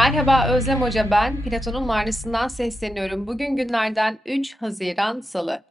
Merhaba Özlem Hoca ben. Platon'un Marnısı'ndan sesleniyorum. Bugün günlerden 3 Haziran Salı.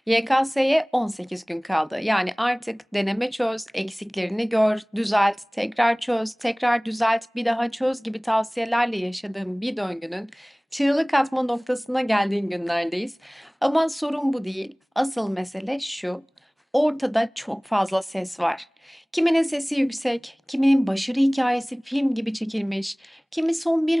YKS'ye 18 gün kaldı. Yani artık deneme çöz, eksiklerini gör, düzelt, tekrar çöz, tekrar düzelt, bir daha çöz gibi tavsiyelerle yaşadığım bir döngünün çığlık atma noktasına geldiğin günlerdeyiz. Ama sorun bu değil. Asıl mesele şu. Ortada çok fazla ses var. Kiminin sesi yüksek, kiminin başarı hikayesi film gibi çekilmiş, kimi son bir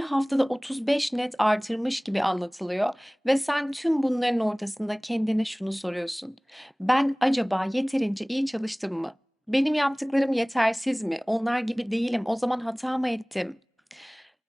haftada 35 net artırmış gibi anlatılıyor ve sen tüm bunların ortasında kendine şunu soruyorsun. Ben acaba yeterince iyi çalıştım mı? Benim yaptıklarım yetersiz mi? Onlar gibi değilim. O zaman hata mı ettim?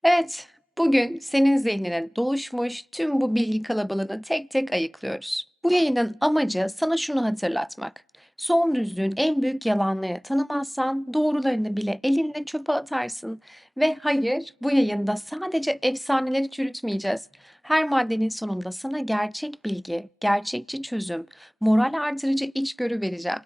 Evet, bugün senin zihnine doluşmuş tüm bu bilgi kalabalığını tek tek ayıklıyoruz. Bu yayının amacı sana şunu hatırlatmak. Son düzlüğün en büyük yalanlarını tanımazsan doğrularını bile elinle çöpe atarsın. Ve hayır, bu yayında sadece efsaneleri çürütmeyeceğiz. Her maddenin sonunda sana gerçek bilgi, gerçekçi çözüm, moral artırıcı içgörü vereceğim.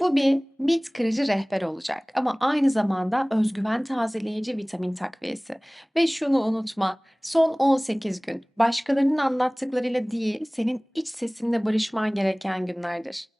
Bu bir mit kırıcı rehber olacak ama aynı zamanda özgüven tazeleyici vitamin takviyesi. Ve şunu unutma, son 18 gün başkalarının anlattıklarıyla değil, senin iç sesinle barışman gereken günlerdir.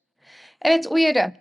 Evet, uyarı.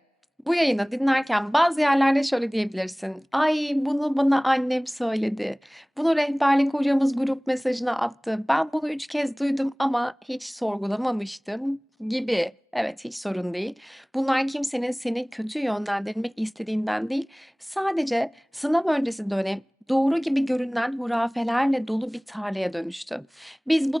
Bu yayını dinlerken bazı yerlerde şöyle diyebilirsin. Ay bunu bana annem söyledi. Bunu rehberlik hocamız grup mesajına attı. Ben bunu üç kez duydum ama hiç sorgulamamıştım gibi. Evet hiç sorun değil. Bunlar kimsenin seni kötü yönlendirmek istediğinden değil. Sadece sınav öncesi dönem doğru gibi görünen hurafelerle dolu bir tarlaya dönüştü. Biz bu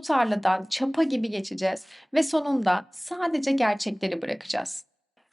tarladan çapa gibi geçeceğiz ve sonunda sadece gerçekleri bırakacağız.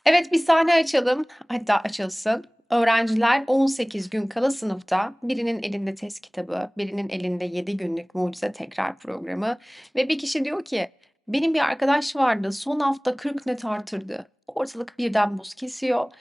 Evet, bir sahne açalım. Hatta açılsın. Öğrenciler 18 gün kala sınıfta. Birinin elinde test kitabı, birinin elinde 7 günlük mucize tekrar programı ve bir kişi diyor ki, "Benim bir arkadaş vardı, son hafta 40 net artırdı." Ortalık birden buz kesiyor.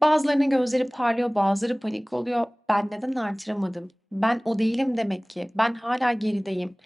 Bazılarının gözleri parlıyor, bazıları panik oluyor. "Ben neden artıramadım? Ben o değilim demek ki. Ben hala gerideyim."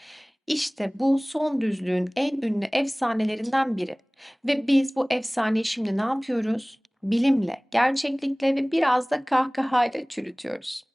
İşte bu son düzlüğün en ünlü efsanelerinden biri. Ve biz bu efsaneyi şimdi ne yapıyoruz? Bilimle, gerçeklikle ve biraz da kahkahayla çürütüyoruz.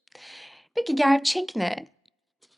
Peki gerçek ne?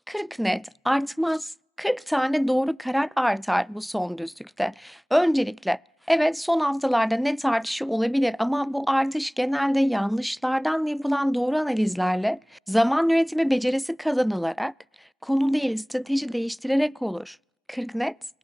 40 net artmaz. 40 tane doğru karar artar bu son düzlükte. Öncelikle evet son haftalarda net artışı olabilir ama bu artış genelde yanlışlardan yapılan doğru analizlerle zaman yönetimi becerisi kazanılarak konu değil strateji değiştirerek olur. 40 net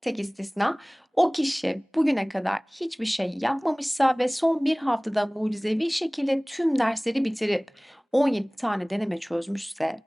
tek istisna o kişi bugüne kadar hiçbir şey yapmamışsa ve son bir haftada mucizevi şekilde tüm dersleri bitirip 17 tane deneme çözmüşse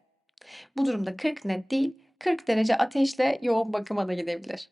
bu durumda 40 net değil 40 derece ateşle yoğun bakıma da gidebilir.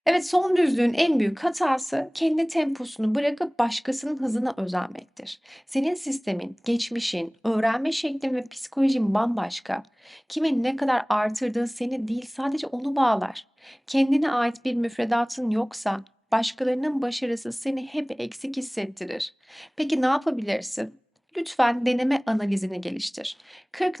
Evet, son düzlüğün en büyük hatası kendi temposunu bırakıp başkasının hızına özenmektir. Senin sistemin, geçmişin, öğrenme şeklin ve psikolojin bambaşka. Kimin ne kadar artırdığı seni değil sadece onu bağlar. Kendine ait bir müfredatın yoksa başkalarının başarısı seni hep eksik hissettirir. Peki ne yapabilirsin? Lütfen deneme analizini geliştir. 40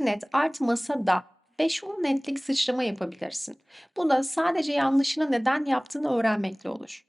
net artmasa da 5-10 netlik sıçrama yapabilirsin. Bu da sadece yanlışını neden yaptığını öğrenmekle olur.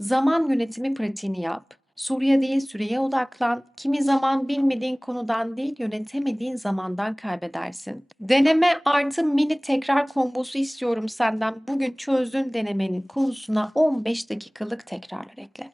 Zaman yönetimi pratiğini yap. Soruya değil süreye odaklan. Kimi zaman bilmediğin konudan değil yönetemediğin zamandan kaybedersin. Deneme artı mini tekrar kombosu istiyorum senden. Bugün çözdüğün denemenin konusuna 15 dakikalık tekrarlar ekle.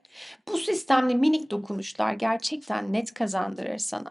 Bu sistemli minik dokunuşlar gerçekten net kazandırır sana.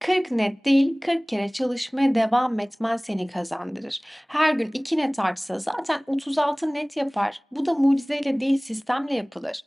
40 net değil, 40 kere çalışmaya devam etmen seni kazandırır. Her gün 2 net artsa zaten 36 net yapar. Bu da mucizeyle değil, sistemle yapılır.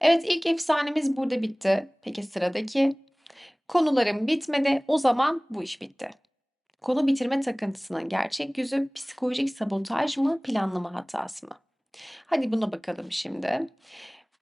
Evet, ilk efsanemiz burada bitti. Peki sıradaki? Konularım bitmedi, o zaman bu iş bitti. Konu bitirme takıntısının gerçek yüzü psikolojik sabotaj mı, planlama hatası mı? Hadi buna bakalım şimdi.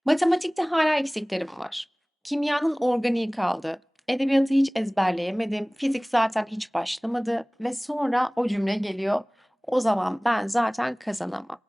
Matematikte hala eksiklerim var. Kimyanın organiği kaldı. Edebiyatı hiç ezberleyemedim. Fizik zaten hiç başlamadı ve sonra o cümle geliyor. O zaman ben zaten kazanamam.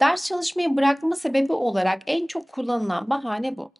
Ders çalışmayı bırakma sebebi olarak en çok kullanılan bahane bu.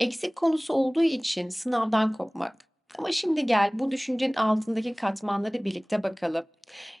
Eksik konusu olduğu için sınavdan kopmak. Ama şimdi gel bu düşüncenin altındaki katmanları birlikte bakalım.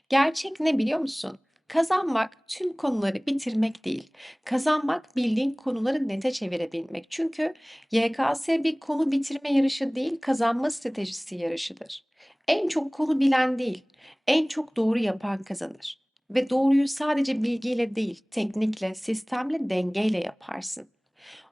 Gerçek ne biliyor musun? Kazanmak tüm konuları bitirmek değil. Kazanmak bildiğin konuları nete çevirebilmek. Çünkü YKS bir konu bitirme yarışı değil, kazanma stratejisi yarışıdır. En çok konu bilen değil, en çok doğru yapan kazanır. Ve doğruyu sadece bilgiyle değil, teknikle, sistemle, dengeyle yaparsın.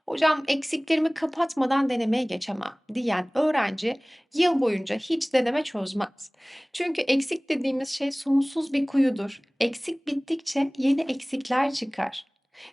Hocam eksiklerimi kapatmadan denemeye geçemem diyen öğrenci yıl boyunca hiç deneme çözmez. Çünkü eksik dediğimiz şey sonsuz bir kuyudur. Eksik bittikçe yeni eksikler çıkar.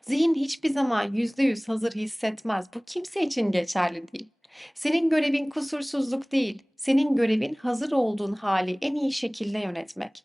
Zihin hiçbir zaman %100 hazır hissetmez. Bu kimse için geçerli değil. Senin görevin kusursuzluk değil. Senin görevin hazır olduğun hali en iyi şekilde yönetmek.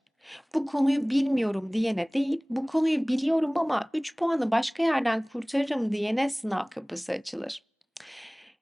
Bu konuyu bilmiyorum diyene değil, bu konuyu biliyorum ama 3 puanı başka yerden kurtarırım diyene sınav kapısı açılır.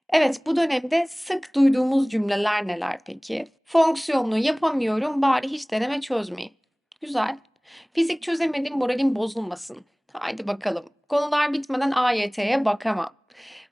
Evet, bu dönemde sık duyduğumuz cümleler neler peki? Fonksiyonlu yapamıyorum, bari hiç deneme çözmeyeyim. Güzel. Fizik çözemedim, moralim bozulmasın. Haydi bakalım. Konular bitmeden AYT'ye bakamam.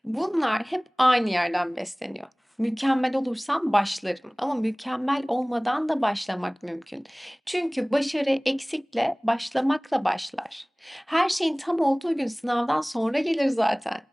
Bunlar hep aynı yerden besleniyor. Mükemmel olursam başlarım ama mükemmel olmadan da başlamak mümkün. Çünkü başarı eksikle, başlamakla başlar. Her şeyin tam olduğu gün sınavdan sonra gelir zaten.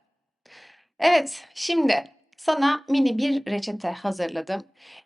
Evet, şimdi sana mini bir reçete hazırladım.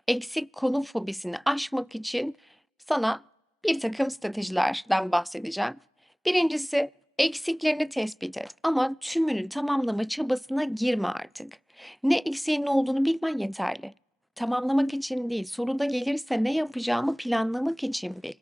Eksik konu fobisini aşmak için sana bir takım stratejilerden bahsedeceğim. Birincisi eksiklerini tespit et ama tümünü tamamlama çabasına girme artık. Ne eksiğin olduğunu bilmen yeterli. Tamamlamak için değil, soruda gelirse ne yapacağımı planlamak için bil.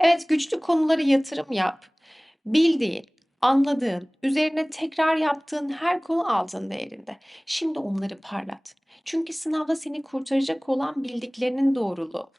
Evet, güçlü konulara yatırım yap. Bildiğin, anladığın, üzerine tekrar yaptığın her konu altın değerinde. Şimdi onları parlat. Çünkü sınavda seni kurtaracak olan bildiklerinin doğruluğu.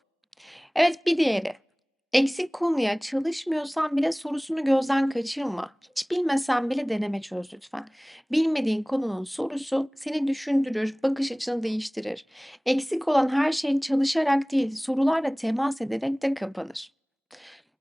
Evet, bir diğeri. Eksik konuya çalışmıyorsan bile sorusunu gözden kaçırma. Hiç bilmesen bile deneme çöz lütfen. Bilmediğin konunun sorusu seni düşündürür, bakış açını değiştirir. Eksik olan her şey çalışarak değil, sorularla temas ederek de kapanır.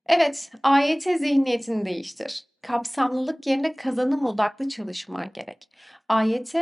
Evet, AYT zihniyetini değiştir. Kapsamlılık yerine kazanım odaklı çalışman gerek. AYT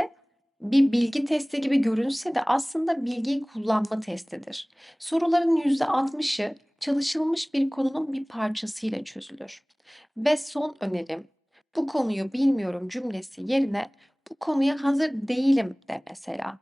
bir bilgi testi gibi görünse de aslında bilgiyi kullanma testidir. Soruların %60'ı çalışılmış bir konunun bir parçasıyla çözülür. Ve son önerim, bu konuyu bilmiyorum cümlesi yerine bu konuya hazır değilim de mesela.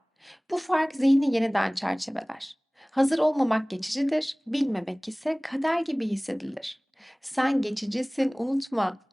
Bu fark zihni yeniden çerçeveler. Hazır olmamak geçicidir, bilmemek ise kader gibi hissedilir. Sen geçicisin, unutma.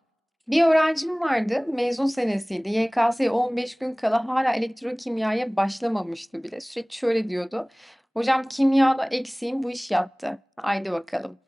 Bir öğrencim vardı, mezun senesiydi. YKS'ye 15 gün kala hala elektrokimyaya başlamamıştı bile. Sürekli şöyle diyordu. Hocam kimyada eksiğim bu iş yattı. Haydi bakalım.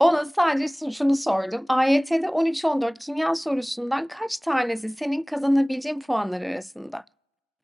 Ona sadece şunu sordum. AYT'de 13-14 kimya sorusundan kaç tanesi senin kazanabileceğin puanlar arasında?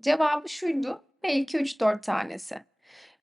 Cevabı şuydu. Belki 3-4 tanesi.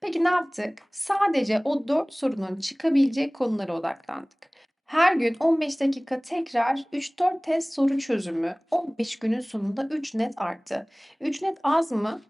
Peki ne yaptık? Sadece o 4 sorunun çıkabileceği konulara odaklandık. Her gün 15 dakika tekrar 3-4 test soru çözümü 15 günün sonunda 3 net arttı. 3 net az mı?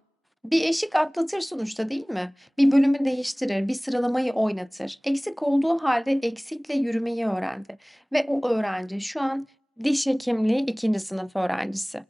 Bir eşik atlatır sonuçta değil mi? Bir bölümü değiştirir, bir sıralamayı oynatır. Eksik olduğu halde eksikle yürümeyi öğrendi. Ve o öğrenci şu an diş hekimliği ikinci sınıf öğrencisi.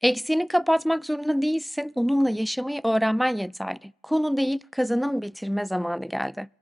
Eksiğini kapatmak zorunda değilsin, onunla yaşamayı öğrenmen yeterli. Konu değil, kazanım bitirme zamanı geldi.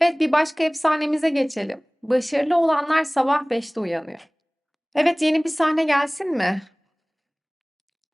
Evet, bir başka efsanemize geçelim. Başarılı olanlar sabah 5'te uyanıyor. Evet, yeni bir sahne gelsin mi?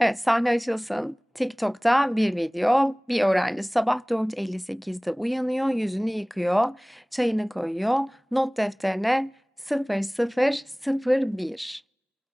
Evet, sahne açılsın. TikTok'ta bir video. Bir öğrenci sabah 4.58'de uyanıyor, yüzünü yıkıyor, çayını koyuyor, not defterine 0001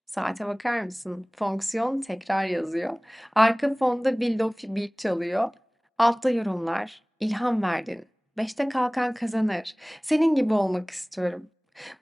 Saate bakar mısın? Fonksiyon tekrar yazıyor. Arka fonda lofi beat çalıyor. Altta yorumlar. İlham verdin. Beşte kalkan kazanır. Senin gibi olmak istiyorum.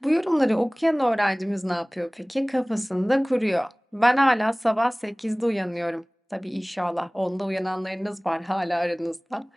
Bu yorumları okuyan öğrencimiz ne yapıyor peki? Kafasında kuruyor. Ben hala sabah 8'de uyanıyorum. Tabii inşallah onda uyananlarınız var hala aranızda.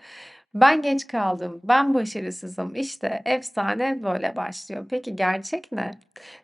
Ben geç kaldım, ben başarısızım. İşte efsane böyle başlıyor. Peki gerçek ne?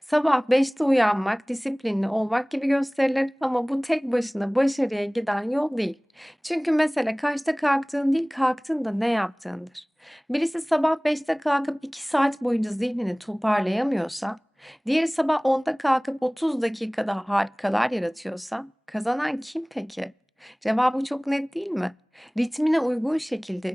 Sabah 5'te uyanmak, disiplinli olmak gibi gösterilir ama bu tek başına başarıya giden yol değil. Çünkü mesele kaçta kalktığın değil, kalktığında ne yaptığındır. Birisi sabah 5'te kalkıp 2 saat boyunca zihnini toparlayamıyorsa, diğeri sabah 10'da kalkıp 30 dakikada harikalar yaratıyorsa, kazanan kim peki? Cevabı çok net değil mi? Ritmine uygun şekilde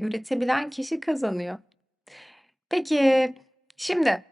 üretebilen kişi kazanıyor. Peki, şimdi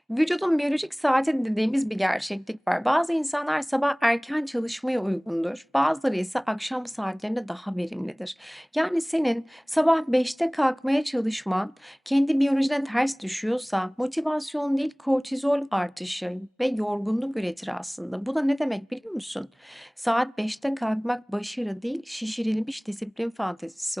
Vücudun biyolojik saati dediğimiz bir gerçeklik var. Bazı insanlar sabah erken çalışmaya uygundur. Bazıları ise akşam saatlerinde daha verimlidir. Yani senin sabah beşte kalkmaya çalışman kendi biyolojine ters düşüyorsa motivasyon değil kortizol artışı ve yorgunluk üretir aslında. Bu da ne demek biliyor musun? Saat beşte kalkmak başarı değil şişirilmiş disiplin fantezisi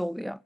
oluyor.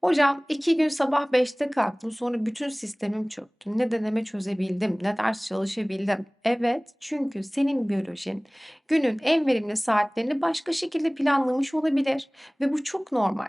Hocam 2 gün sabah beşte kalktım, sonra bütün sistemim çöktü. Ne deneme çözebildim, ne ders çalışabildim. Evet, çünkü senin biyolojin günün en verimli saatlerini başka şekilde planlamış olabilir ve bu çok normal.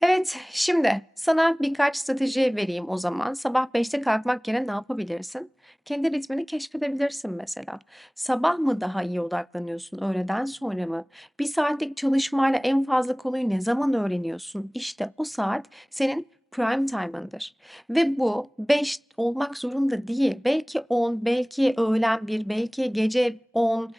Evet, şimdi sana birkaç strateji vereyim o zaman. Sabah beşte kalkmak yerine ne yapabilirsin? Kendi ritmini keşfedebilirsin mesela. Sabah mı daha iyi odaklanıyorsun, öğleden sonra mı? Bir saatlik çalışmayla en fazla konuyu ne zaman öğreniyorsun? İşte o saat senin prime time'ındır. Ve bu 5 olmak zorunda değil. Belki 10, belki öğlen 1, belki gece 10.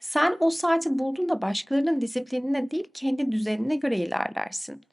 Sen o saati bulduğunda başkalarının disiplinine değil, kendi düzenine göre ilerlersin.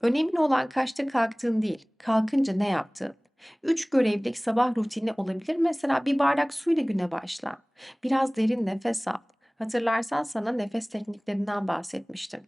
Önemli olan kaçta kalktığın değil, kalkınca ne yaptığın. 3 görevlilik sabah rutini olabilir. Mesela bir bardak suyla güne başla. Biraz derin nefes al. Hatırlarsan sana nefes tekniklerinden bahsetmiştim.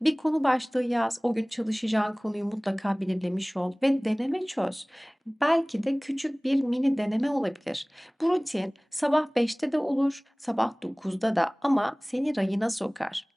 Bir konu başlığı yaz, o gün çalışacağın konuyu mutlaka belirlemiş ol ve deneme çöz. Belki de küçük bir mini deneme olabilir. Bu rutin sabah beşte de olur, sabah dokuzda da ama seni rayına sokar.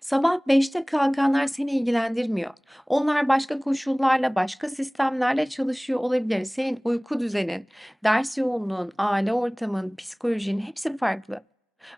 Sabah beşte kalkanlar seni ilgilendirmiyor. Onlar başka koşullarla, başka sistemlerle çalışıyor olabilir. Senin uyku düzenin, ders yoğunluğun, aile ortamın, psikolojin hepsi farklı.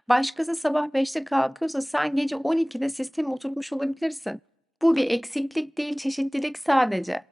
Başkası sabah beşte kalkıyorsa sen gece 12'de sisteme oturtmuş olabilirsin. Bu bir eksiklik değil, çeşitlilik sadece.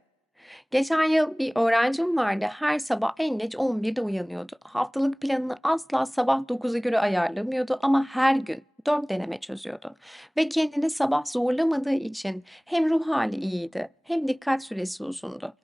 Geçen yıl bir öğrencim vardı. Her sabah en geç 11'de uyanıyordu. Haftalık planını asla sabah 9'a göre ayarlamıyordu ama her gün 4 deneme çözüyordu. Ve kendini sabah zorlamadığı için hem ruh hali iyiydi hem dikkat süresi uzundu.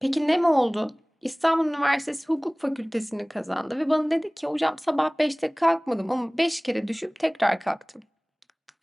Peki ne mi oldu? İstanbul Üniversitesi Hukuk Fakültesini kazandı ve bana dedi ki hocam sabah 5'te kalkmadım ama 5 kere düşüp tekrar kalktım.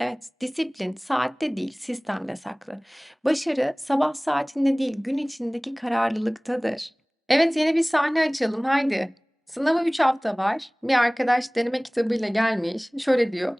Evet, disiplin saatte değil, sistemde saklı. Başarı sabah saatinde değil, gün içindeki kararlılıktadır. Evet, yeni bir sahne açalım, haydi. Sınava 3 hafta var. Bir arkadaş deneme kitabıyla gelmiş. Şöyle diyor.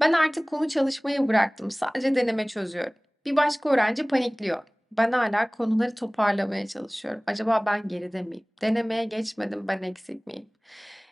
Ben artık konu çalışmayı bıraktım. Sadece deneme çözüyorum. Bir başka öğrenci panikliyor. Ben hala konuları toparlamaya çalışıyorum. Acaba ben geride miyim? Denemeye geçmedim, ben eksik miyim?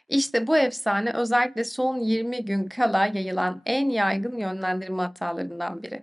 İşte bu efsane özellikle son 20 gün kala yayılan en yaygın yönlendirme hatalarından biri.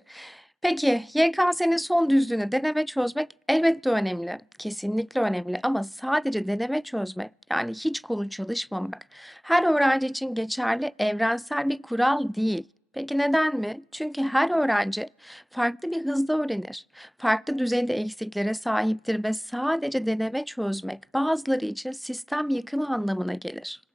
Peki, YKS'nin son düzlüğünü deneme çözmek elbette önemli, kesinlikle önemli ama sadece deneme çözmek, yani hiç konu çalışmamak, her öğrenci için geçerli evrensel bir kural değil. Peki neden mi? Çünkü her öğrenci farklı bir hızda öğrenir, farklı düzeyde eksiklere sahiptir ve sadece deneme çözmek bazıları için sistem yıkımı anlamına gelir.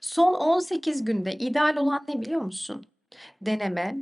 Son 18 günde ideal olan ne biliyor musun? Deneme,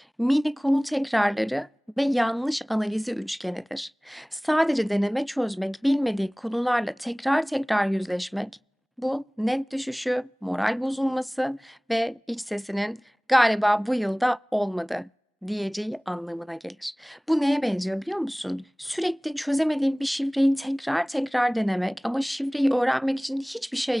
mini konu tekrarları ve yanlış analizi üçgenidir. Sadece deneme çözmek, bilmediği konularla tekrar tekrar yüzleşmek, bu net düşüşü, moral bozulması ve iç sesinin galiba bu yılda olmadı diyeceği anlamına gelir. Bu neye benziyor biliyor musun? Sürekli çözemediğin bir şifreyi tekrar tekrar denemek ama şifreyi öğrenmek için hiçbir şey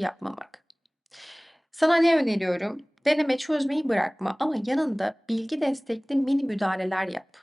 yapmamak. Sana ne öneriyorum? Deneme çözmeyi bırakma ama yanında bilgi destekli mini müdahaleler yap.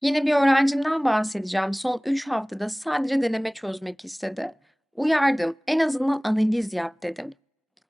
Yine bir öğrencimden bahsedeceğim. Son 3 haftada sadece deneme çözmek istedi. Uyardım. En azından analiz yap dedim.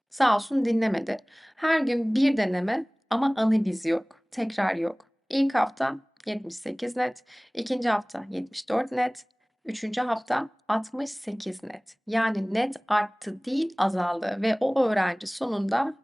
Sağ olsun dinlemedi. Her gün bir deneme ama analiz yok, tekrar yok. İlk hafta 78 net, ikinci hafta 74 net, üçüncü hafta 68 net. Yani net arttı değil azaldı ve o öğrenci sonunda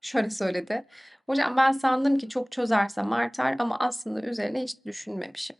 şöyle söyledi. Hocam ben sandım ki çok çözersem artar ama aslında üzerine hiç düşünmemişim.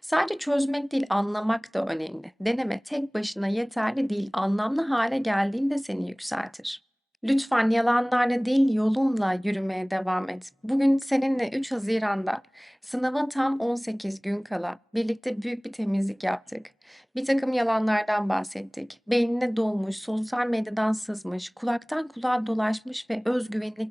Sadece çözmek değil, anlamak da önemli. Deneme tek başına yeterli değil, anlamlı hale geldiğinde seni yükseltir. Lütfen yalanlarla değil, yolunla yürümeye devam et. Bugün seninle 3 Haziran'da sınava tam 18 gün kala birlikte büyük bir temizlik yaptık. Bir takım yalanlardan bahsettik. Beynine doğmuş, sosyal medyadan sızmış, kulaktan kulağa dolaşmış ve özgüvenini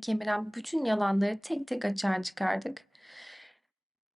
kemiren bütün yalanları tek tek açığa çıkardık.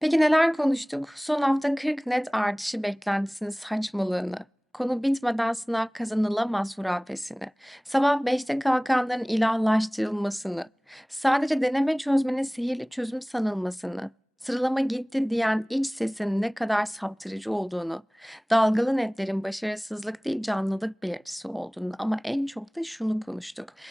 Peki neler konuştuk? Son hafta 40 net artışı beklentisinin saçmalığını konu bitmeden sınav kazanılamaz hurafesini, sabah 5'te kalkanların ilahlaştırılmasını, sadece deneme çözmenin sihirli çözüm sanılmasını, sıralama gitti diyen iç sesin ne kadar saptırıcı olduğunu, dalgalı netlerin başarısızlık değil canlılık belirtisi olduğunu ama en çok da şunu konuştuk.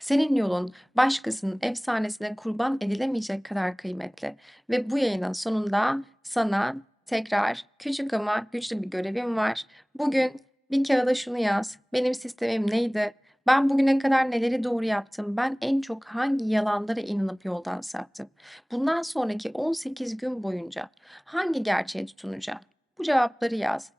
Senin yolun başkasının efsanesine kurban edilemeyecek kadar kıymetli ve bu yayının sonunda sana tekrar küçük ama güçlü bir görevim var. Bugün bir kağıda şunu yaz. Benim sistemim neydi? Ben bugüne kadar neleri doğru yaptım? Ben en çok hangi yalanlara inanıp yoldan saptım? Bundan sonraki 18 gün boyunca hangi gerçeğe tutunacağım? Bu cevapları yaz.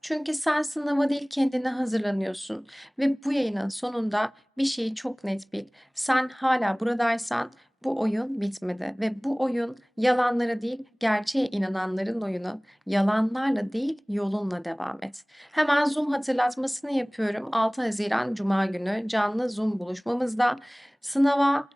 Çünkü sen sınava değil kendine hazırlanıyorsun ve bu yayının sonunda bir şeyi çok net bil. Sen hala buradaysan bu oyun bitmedi ve bu oyun yalanlara değil gerçeğe inananların oyunu. Yalanlarla değil yolunla devam et. Hemen Zoom hatırlatmasını yapıyorum. 6 Haziran Cuma günü canlı Zoom buluşmamızda sınava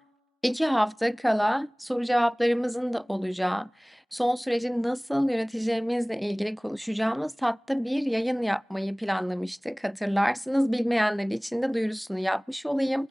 2 hafta kala soru cevaplarımızın da olacağı, son süreci nasıl yöneteceğimizle ilgili konuşacağımız tatlı bir yayın yapmayı planlamıştık. Hatırlarsınız bilmeyenler için de duyurusunu yapmış olayım.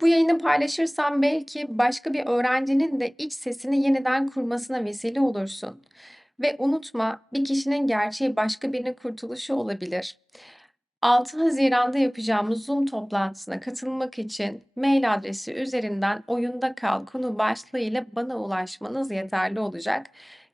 Bu yayını paylaşırsam belki başka bir öğrencinin de iç sesini yeniden kurmasına vesile olursun. Ve unutma, bir kişinin gerçeği başka birinin kurtuluşu olabilir. 6 Haziran'da yapacağımız Zoom toplantısına katılmak için mail adresi üzerinden oyunda kal konu başlığı ile bana ulaşmanız yeterli olacak.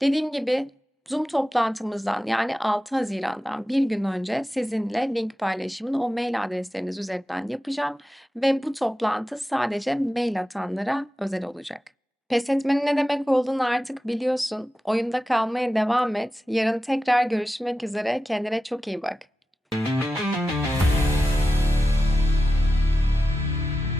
Dediğim gibi Zoom toplantımızdan yani 6 Haziran'dan bir gün önce sizinle link paylaşımını o mail adresleriniz üzerinden yapacağım ve bu toplantı sadece mail atanlara özel olacak. Pes etmenin ne demek olduğunu artık biliyorsun. Oyunda kalmaya devam et. Yarın tekrar görüşmek üzere. Kendine çok iyi bak.